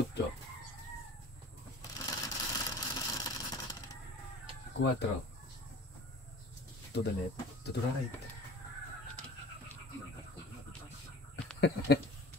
Ocho. Cuatro. To the left. To the right.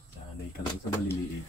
Sanay ka lang sa maliliit.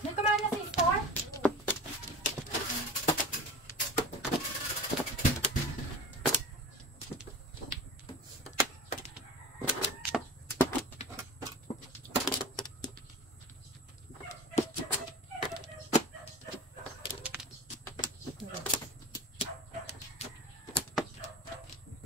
Nagkamana na sa store?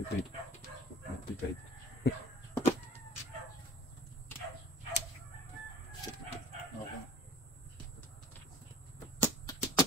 Pitit. Pitit.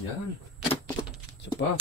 Yan. Isa pa.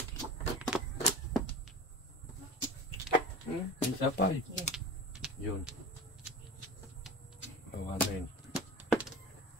Hmm, isa pa eh. Yun. Awa na yun.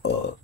Oh.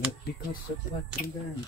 Not because of what you done.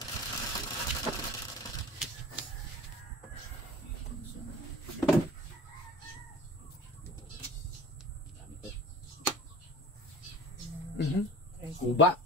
Mhm. Kuba.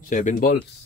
Seven balls.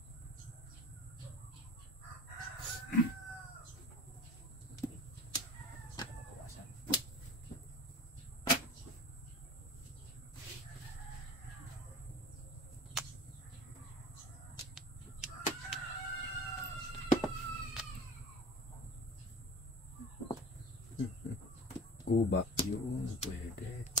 Kuba. Yun, pwede.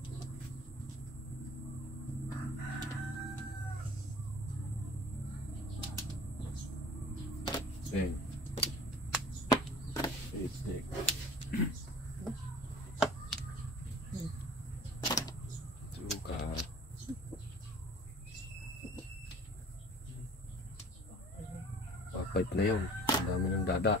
Papait na yun. Ang dami ng dada.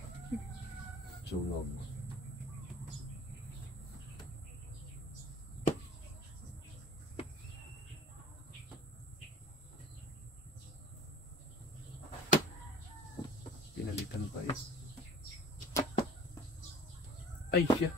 Sunog. Pinalitan pa eh. Ay, siya.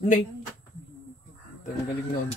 Hindi. Ito ang galing nun.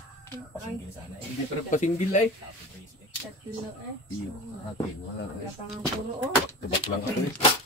Pasinggil sana eh. Hindi pa nagpasinggil ay. Bracelet. Tatlo eh. Iyo, akin. Wala Wala eh. pa nga puno oh. Tibak lang ako eh.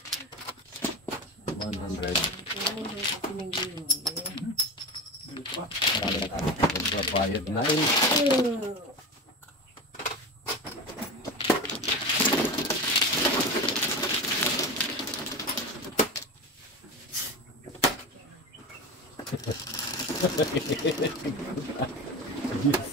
Magbabayad na eh. Yes.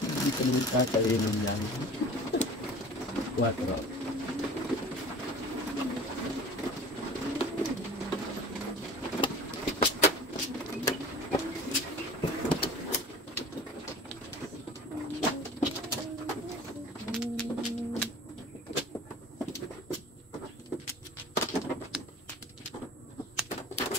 Hindi ka naman kakainin yan. Quatro.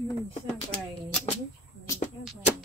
Yung isa pa eh. Yung isa pa eh.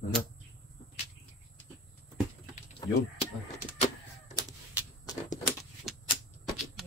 Ano? Yun. Ah, Two for five, two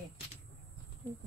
for five. Yun.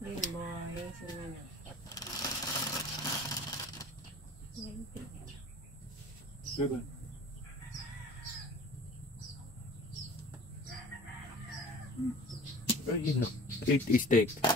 Yun, boy. Sino na? Seven. Na. Eight steak. Hindi,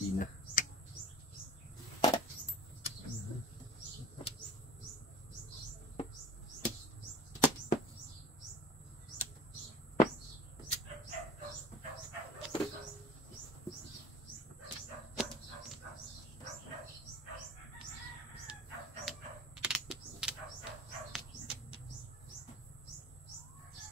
Argentine.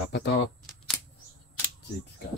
Wala pa to. Six ka.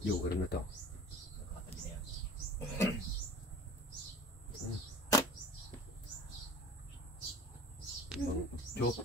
Yogurt na to. Nakatabi na yan. Ibang chok.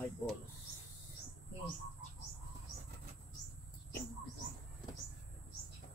Five balls.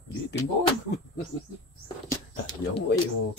Di timbog. Ayaw ay oh.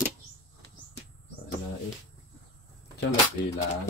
Wala eh. Chalap eh lang.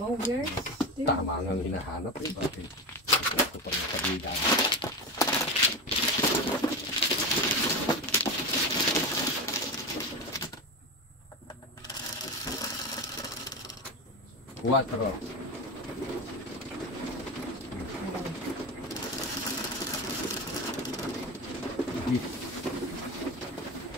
Mogers. Tama nga hinahanap eh. Bakit? Ito pa ng kabilang. Cuatro.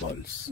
Balls.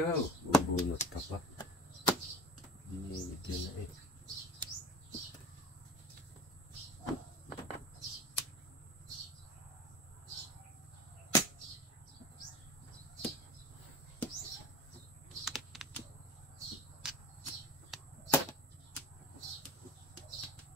Go. Bubunot ka pa. Init yan na eh.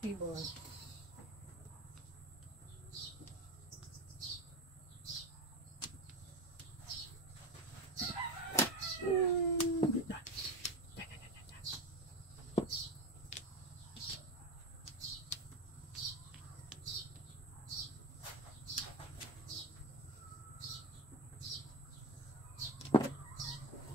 Keyboard.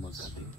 Magaling.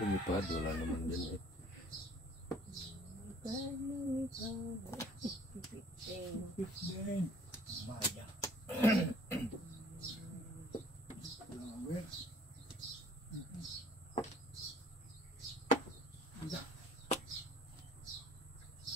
Lumipad, wala naman din eh. Fifteen. Maya. Nueve.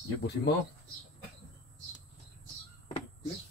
Yubusin mo. Plus.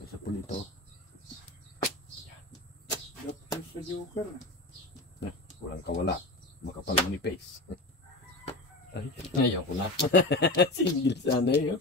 Isa po nito. Dapos sa joker. Walang kawala. Makapal face. Ay, ayaw ko na. Single sana yun.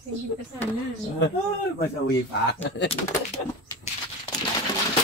Single ka sana. Ay, masawi pa.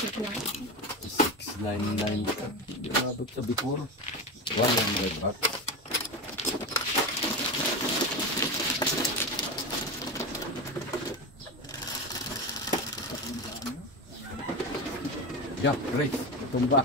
Isip lang. 699. Hindi umabot sa before. 100 bucks. Yeah, great. Tumba.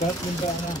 Kat nimba na.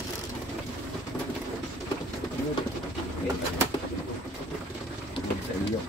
Yun sa iyo.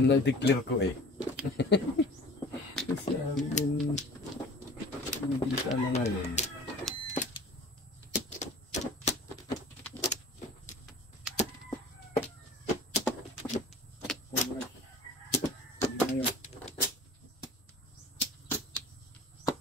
Na-declare ko eh. Kasi sabi nung hindi sana ngayon. Congrats. Hindi na yun.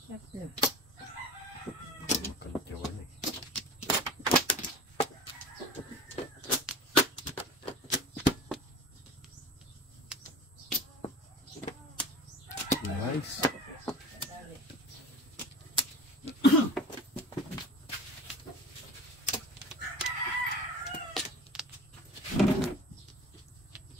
Shut na. Kalitiyawan eh. Nice.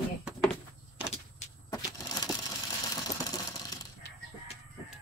Okay.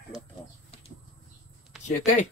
Cuatro. Siete.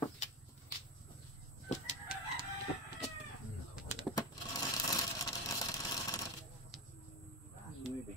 Nueve.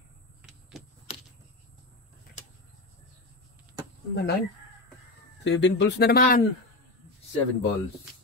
Nine. Seven balls na naman. Seven balls.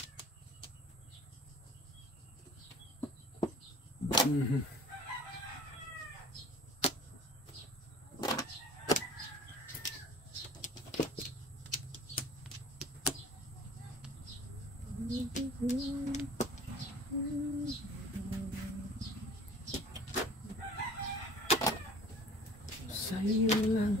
Sa'yo lang.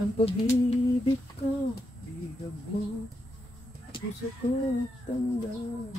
Ang pag-ibig ko Bigag mo. Puso ko tandaan.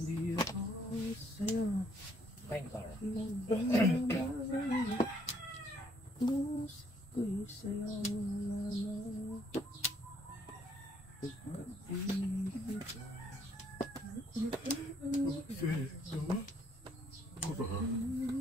Hindi ako sa'yo. Anchor. Binabaril nga yan, ibon ko.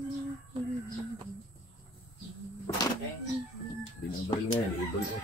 不念了，不念了。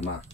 May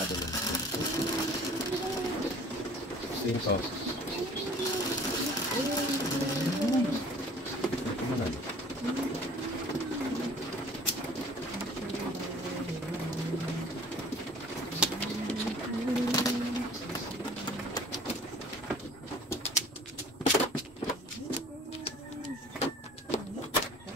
Malado lang. Cinco. Kumanan.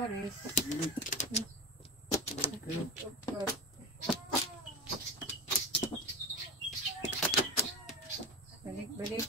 Paris. Balik, balik.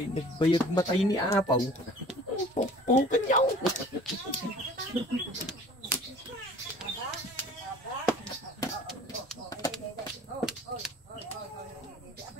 Ano? Ay, nagbayag matay ni Apaw. Pokpokan niyaw.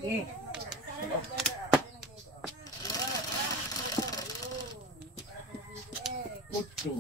Eh, Ocho.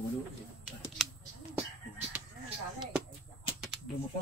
Lumusa.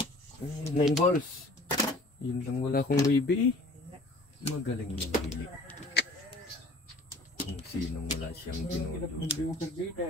Nine balls. Yun lang wala akong baby eh. Magaling yung hili. Kung sinong wala siyang Hirap ng ginudo. Joker dito.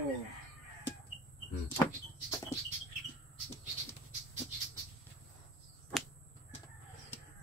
Hmm.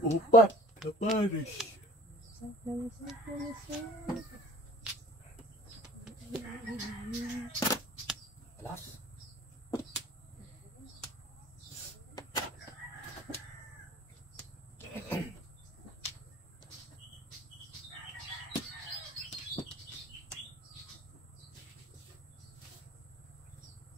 Upat na Paris. Alas.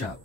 Ciao.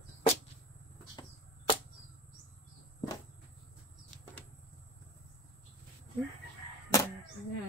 na.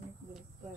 Balik pa.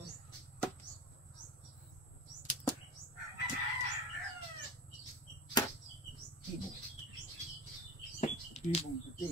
Ibong puti.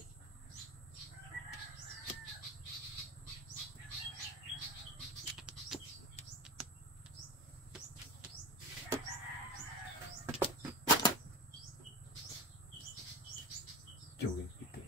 Joker itu.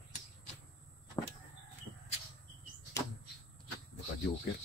Baka Joker.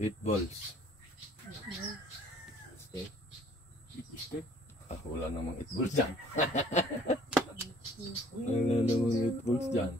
Eight balls. Okay. Step. Ah, wala namang eight balls dyan. wala namang eight balls dyan.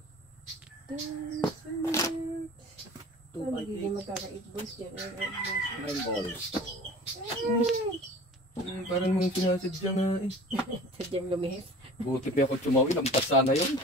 Ito, hindi magkaka-8 balls dyan. Nine balls. Hmm, parang mga sinasadya nga eh. Sadyang lumihis. Buti pa ako tumawin, lampas sana yun.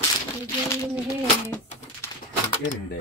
Sadyang lumihis. Joker hindi.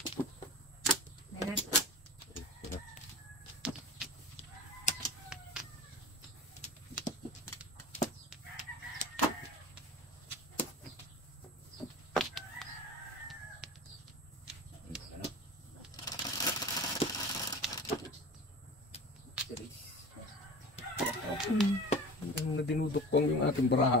dinudukong yung ating braha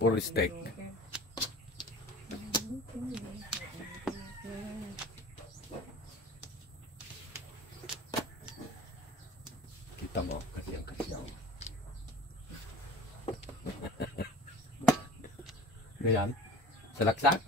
or steak. Kita mo, kasyang-kasyang. Ganyan, salaksak.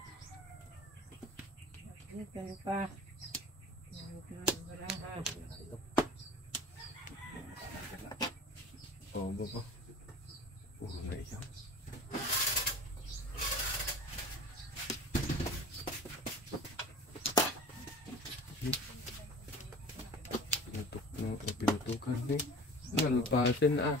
Martin ah.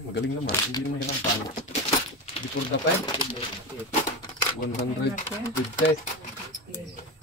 Magaling naman, hindi naman hirapan. Before the 5, 150.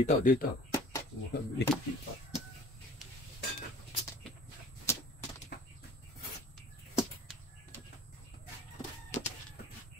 dito, dito. Bumabili dito.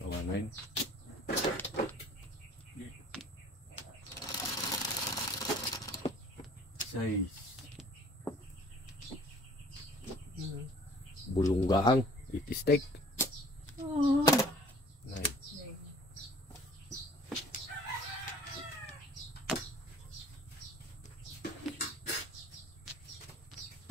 Tawa. Size. Bulunggaang. It take.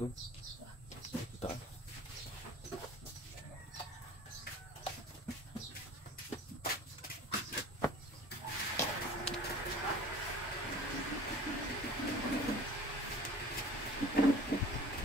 doon. Kita.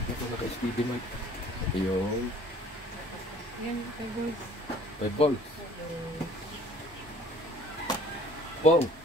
Ito naka-speedy mic. Ayun. Yan, 5 volts. 5 volts. Wow.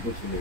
Buti nga,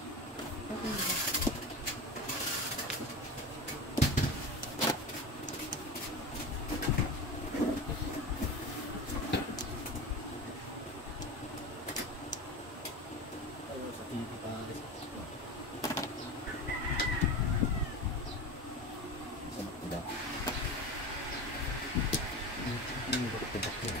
Facebook sila.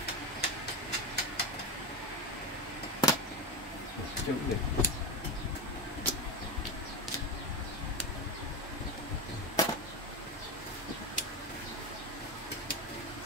Siyempre.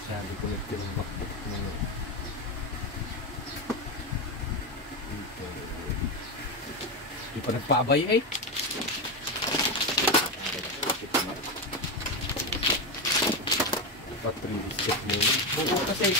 Sabi ko nagtirumbak mo na. Dito. Nagpabay eh. Patrilis step mo. Oo kasi.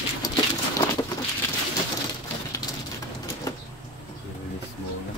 Release mo na.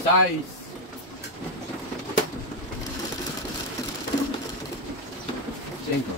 Size. Cinco.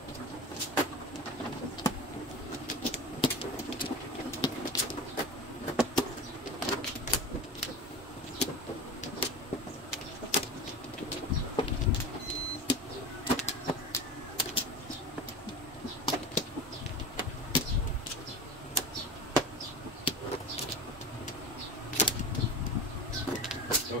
Oh.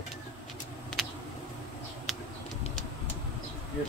Here.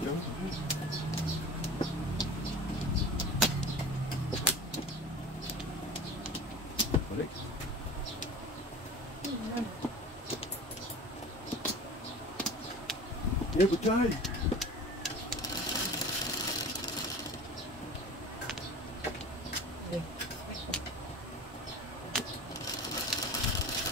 Yung. Balik. Yeah, good try.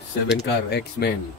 Seven car X-Men.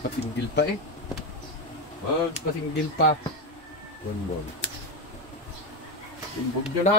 Pasinggil pa eh. Magpasinggil pa. One more. Simbog nyo na!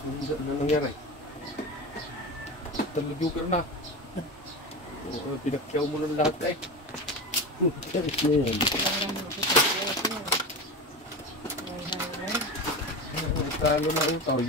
Sunda na nangyari. Talujugan na. Oo, pinakyaw mo ng lahat eh. Karis na yan. Parang makikipagkaya ko yan. May hangin. Oo, Talo na utaw.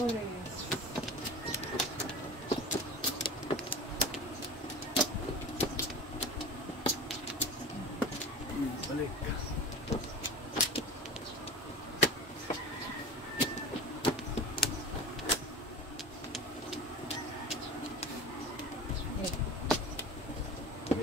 Dolores. Balik.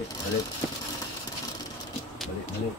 Balik, balik. Balik, balik.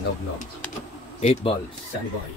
No, no. Eight balls, Sunny boy.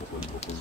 Bukol, bukol.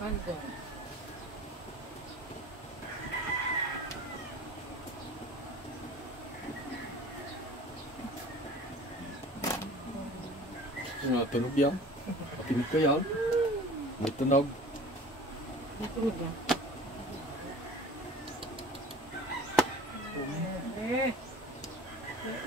Ano? Ano, tunog yan? Pakinig ka yan? May tunog.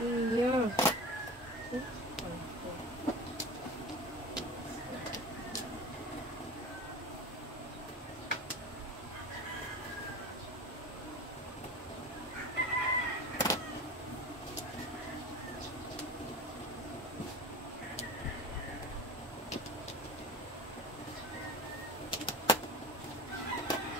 Iyo.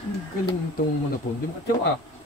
Ang galing itong manapon. Di makatiwa. Eh.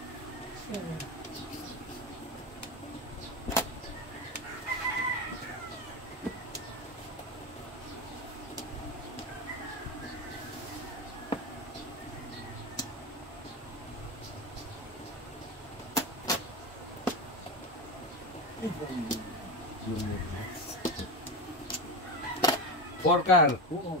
Four car. Oo.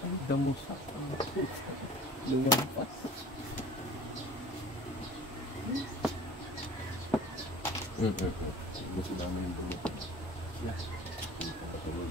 Ay, damusak. Lumampas. Mm -mm. Gusto namin yung bulok. Yeah. Pagkatuloy.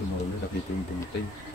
Cuma udah tapi ting-ting-ting. Hmm,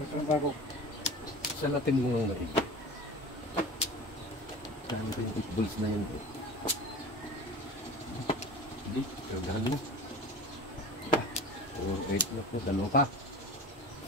Magtrabaho. sa natin mo nga maigi. Dami ko yung equals na yun. bro. Hindi, kagahan mo. Ah, 4, 8 na po, dalawa pa.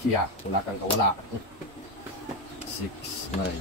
Siya, wala kang kawala. 6, 9.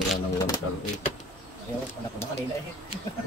Wala nang 1 kal 8. Ayaw, wala ko na kanina eh.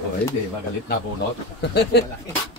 O, hindi, magalit na bunot. Malaki.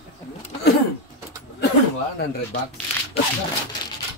100 bucks.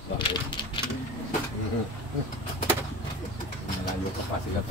Bakit? Malayo ka pa sila.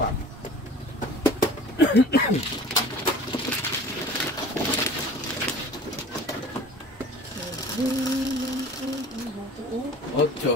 Ocho.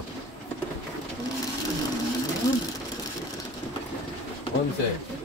Once.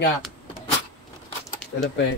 Nga. Talape.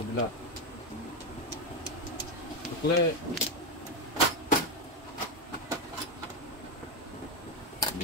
Wala. Tukle.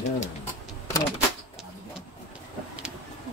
Yan.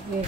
Okay.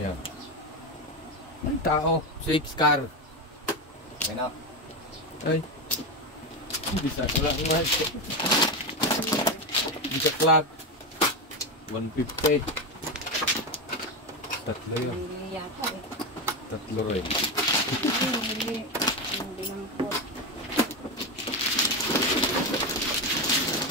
Yan. Tao. Six car. Okay na. Ay. Hindi sa clock man. Hindi sa clock. 150. Tatlo yun. Hindi yata eh. Tatlo rin. Hindi. Hindi naman po.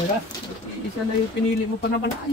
Wala. Isa na yung pinili mo pa naman ay.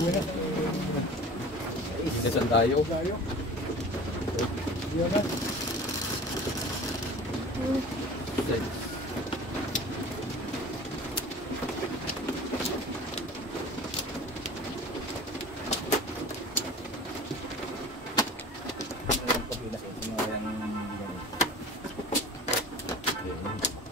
Wala. Isasan tayo. Tayo. Wala. Six.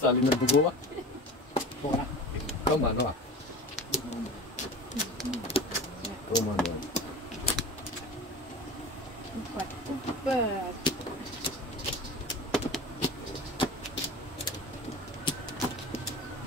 Magsasali ng dugo. Wala. Come ano ah. Come ano ah. Upat. Upat.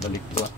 Balik to ah.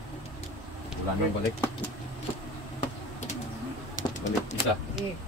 Wala nang balik. Balik isa. Eh.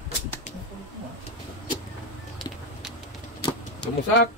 Tumusak!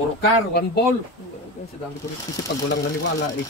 Wala. Car, one ball. Sa dami ko rin kasi pag walang naniwala eh.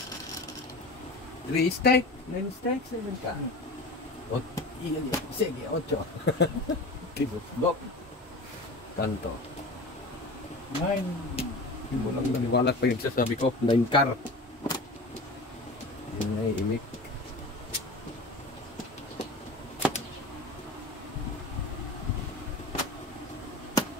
Three steak. Nine steak, seven ka. Ot, iyan yan. Sige, ocho. Tinuslok. Kanto. Nine. Hindi mo lang naniwala pa yung sasabi ko. Nine car. Yun yung imik.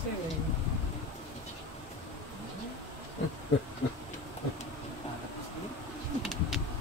Seven.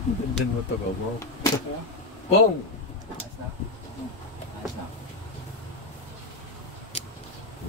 Dandan mo to ko mo. Pong! Ayos na. Ayos na.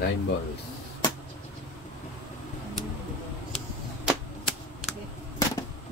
Nine balls.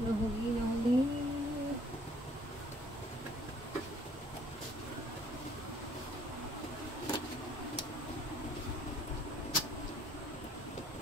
Nahuli, nahuli.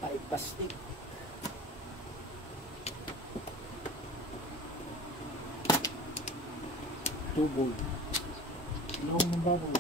Ay, plastic. Tubo. Long ng baboy.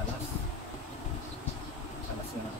Alas. Alas na.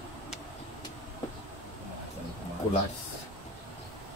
Alas na kumakas. Kulas.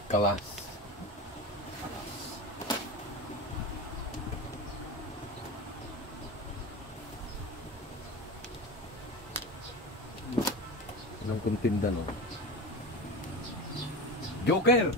Kalas. Alas. Anong kuntinda no? Joker!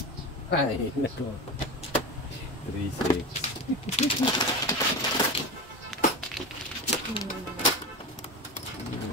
Ay, nako. 3-6.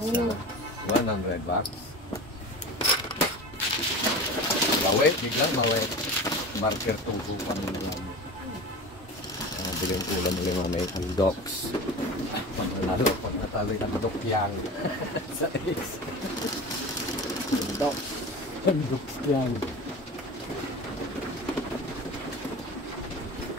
Isa. 100 bucks. Mawe, biglang mawe. Marker tutukan mo lang. Ang bilang ulan nila mamay ang docks. Lalo pag nataloy ang dokyang. Sa is. Dok. Ang docks yan.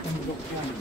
Tundok yan.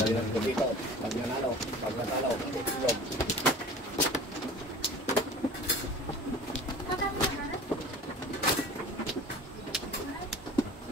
Ay, ang Dito. Pag nanalo. Pag nanalo. Tulog.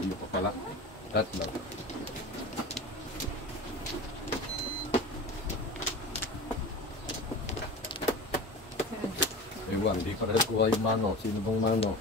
Ano pa pala? Tatlo. Ewan, yung mano. Sino bang mano?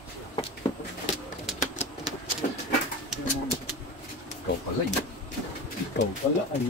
Ikaw pala yun. Ikaw pala ay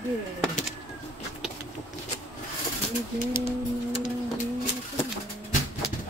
Sige. Sige.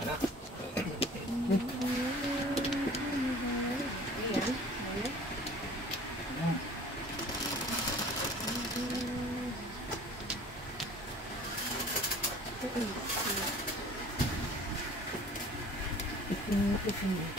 Anak. Ayan. Ayan.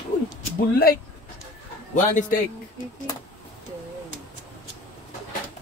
Uy, bulay! One steak.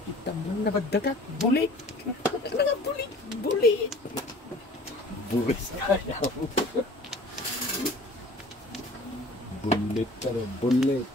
Kita mo na bagdagat. Bulik! Bulik! Bulik! Bulis kaya mo. Bulit ka. Bulit.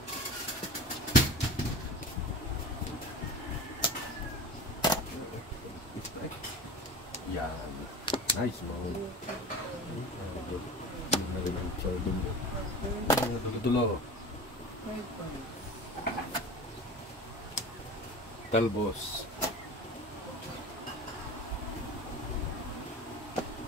Nice. Yun na Talbos.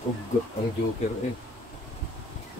Ug ang joker eh.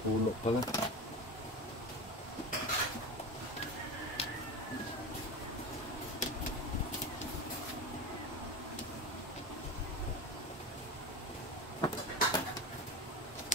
Puno pala.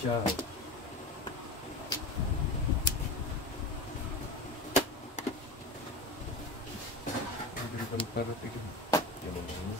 Ciao. Ang parating. Yan ang ano.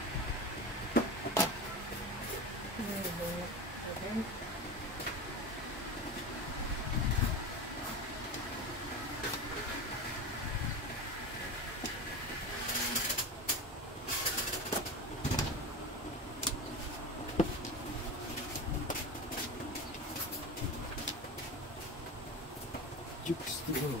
Jukes dito.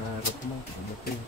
pangarap mo. Dumating.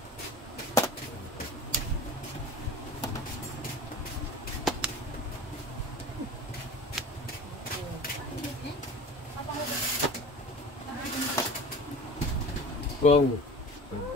Kung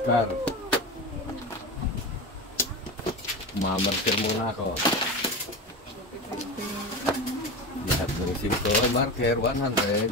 Kar Mamartir muna ako. Lahat ng sinto, marker 100.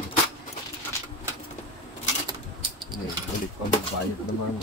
Hindi, ulit pa magbayad naman.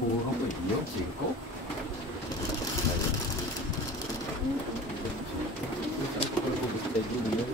Puro ko yun, singko. Saan ko pala gusto yun yun?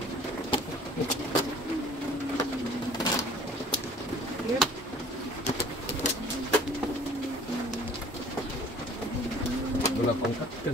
Wala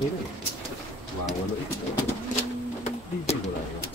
pang cut kanina eh. Mawalo ito. Hindi wala yun.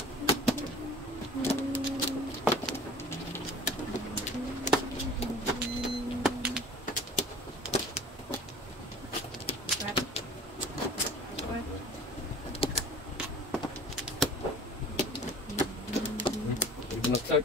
Hindi mo nagsak.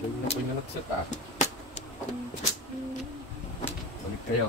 Hindi na po yung nagsak ah. Balik kayo.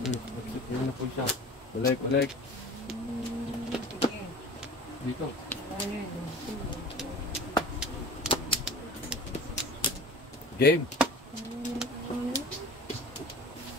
Hmm, nagsak yun na po siya. Balik, balik. Dito. Game.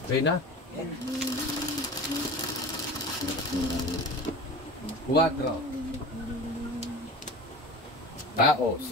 Okay na. Cuatro.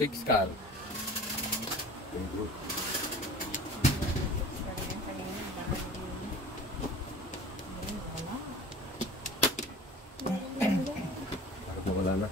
Tao, six car. Bakit nawala na?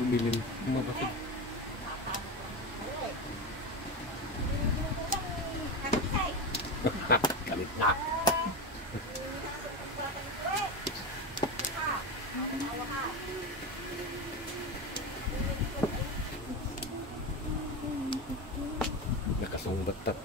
Bumili mo kasi. Galit na.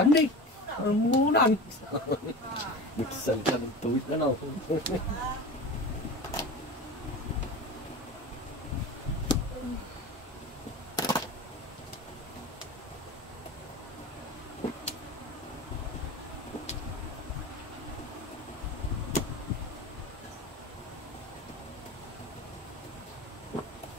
Nakasungbat tatandi. Amunan. Nagsalita ng tuwit na no.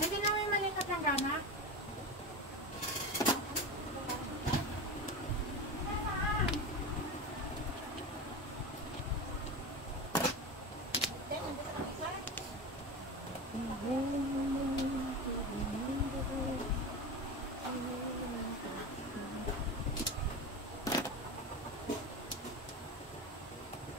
Hindi na may malikat ng gana.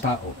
Tao.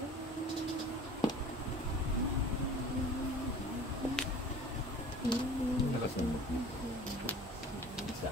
Nakasungbat. Isa.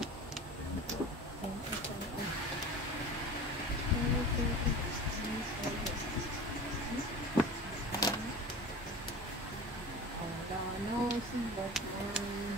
Gano, simbat man.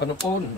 Yan talagang panupon.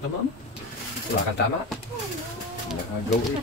Tama mo. Wala kang tama. Nakagaw eh.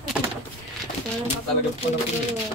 Talaga panupon eh.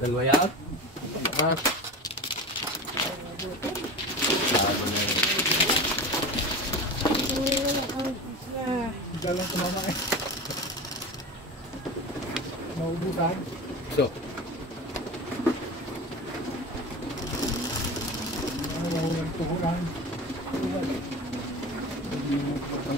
Dalawa yan? Ah, Laban na yun. Dalang kumama eh. Maubusan. so,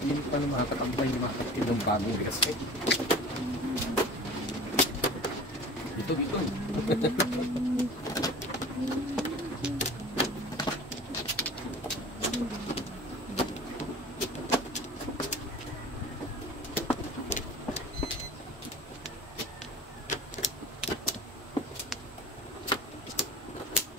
hindi pa ng mga katambay ng mga kapatid ng bagong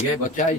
bigas eh. Ito, ito. Ege, bochay.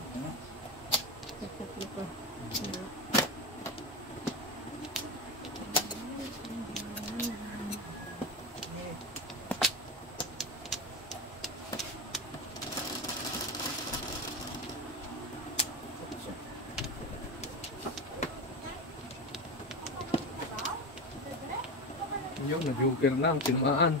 Yun, nag-joker na ang tinamaan.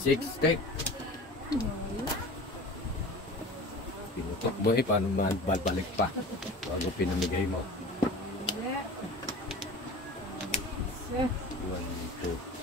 Six step. Pinutok Takbo eh, paano magbalik pa bago pinamigay mo. 1, 2,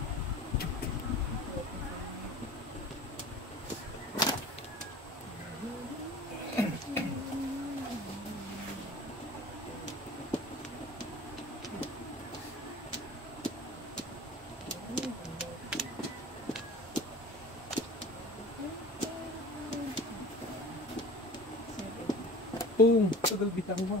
Mo.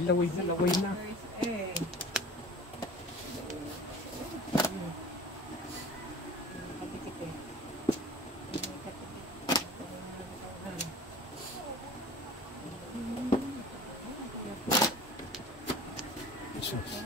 Laway na, laway na. Eh. Jesus.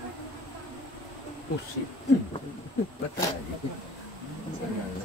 Shit. Patay.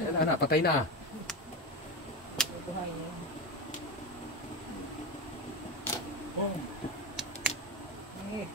Wala na, patay na. Buhay niya. Oh. Eh.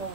Oh.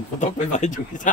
Palitan putok, may bayad yung isa.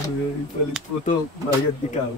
Ay, palit putok, bayad ikaw.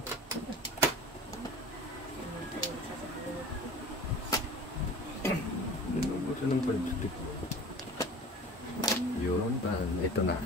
Ninubo siya ng plastic. Yun, ito na.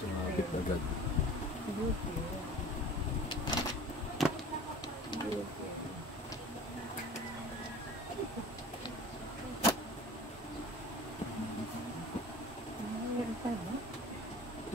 Sumabit agad.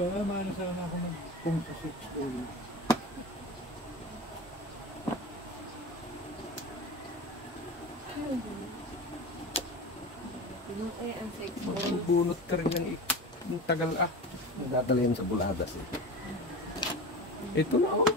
Kaya maano sana ako 6 oil. Pinutay ang sex mo. Magbubunot ka rin ng tagal ah. Nadadala sa buladas eh. Ito na oh.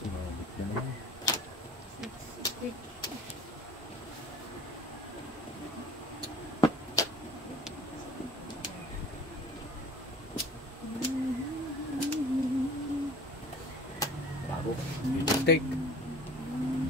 Sumabit na yun. Stick. Bago. Take.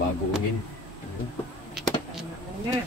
Bagoongin. Ano na?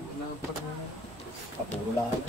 Wala pa na. Kapula na.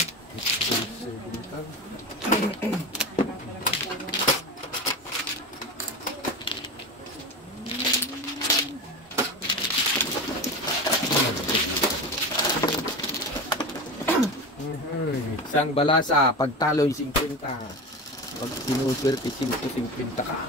Isang balasa, pagtalo yung 50. Pag sinuswerte, 5-50 ka.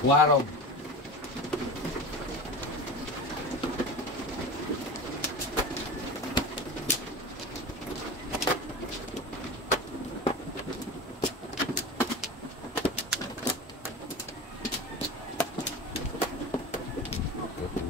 Warog.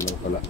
Ano pala?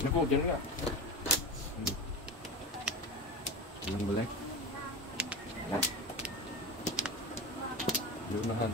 Okay. Okay. Ano po, dyan nga. Ilang balik? Yan. Lunahan.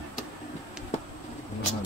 Lunahan.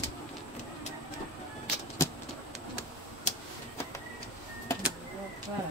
Okay.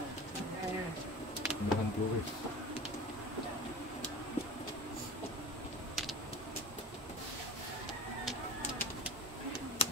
Ayan. Lunahan po eh.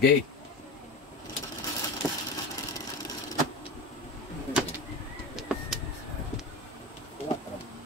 Gay.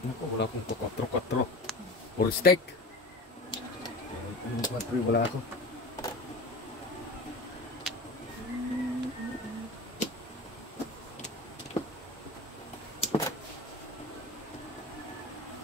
Naku, wala akong pakotro-kotro. Puro steak. Wala ako.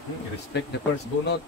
Hmm, Respect the first bunot.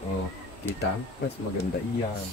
Oh, kita? Mas maganda iyan.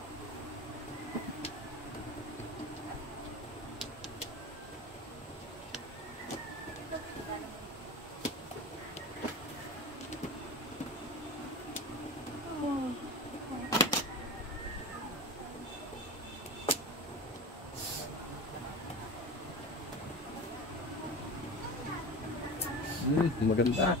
Hmm, maganda.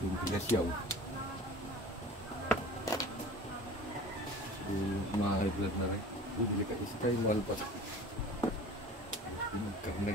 Yung tigas yaw. So, ma-high blood na rin. Bumili ka isa tayo, mahal pa. Yung karne.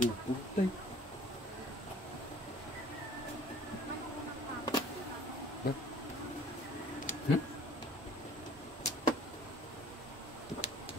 Oh, putay.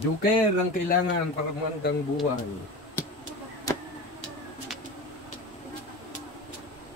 Joker ang kailangan para magandang buhay.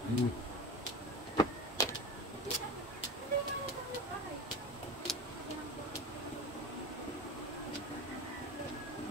Hmm.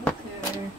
Okay.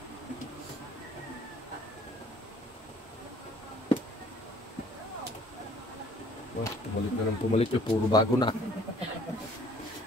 Oh, pumalik na ng pumalik yung puro bago na.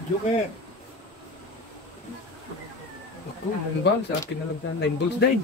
Joker! Ako, nine balls. Akin na lang sana. Nine balls din.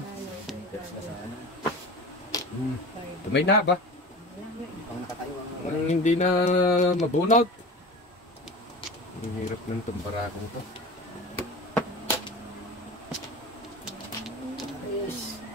Hmm. Tumay na ba? Pang nakatayo ang Ang hindi na mabunot. Ang hirap ng tumbarakong to.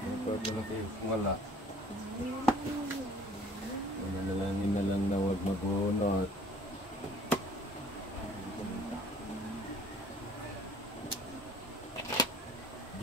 Ang pagmalaki wala. Manalangin na lang na huwag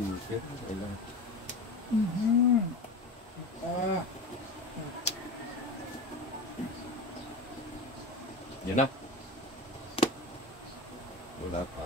mabunot. Juicer, kailangan. Ah, Yan na. Wala pa.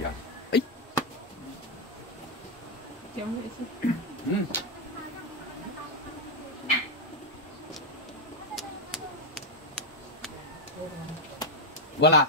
Yan. Ay! Diyan mo isa. Hmm. Wala.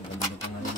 Ganda pa nga yun.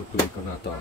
Tutuloy ko na to.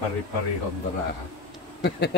Pari-pareho ang baraha.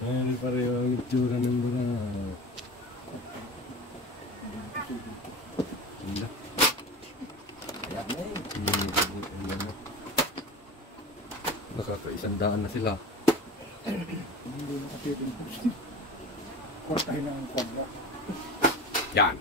Pari-pareho ang itsura ng baraha. Ganda. Kaya na eh. Hmm, Nakakaisang daan na sila. Hindi nakatitin po siya. Kwartahin ang kwadra. Yan.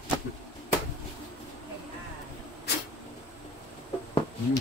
Hmm.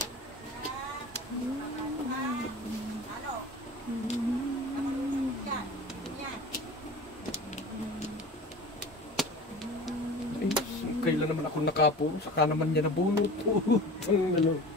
Ay, kailan naman ako nakapuro, saka naman niya nabunot. Ang ano.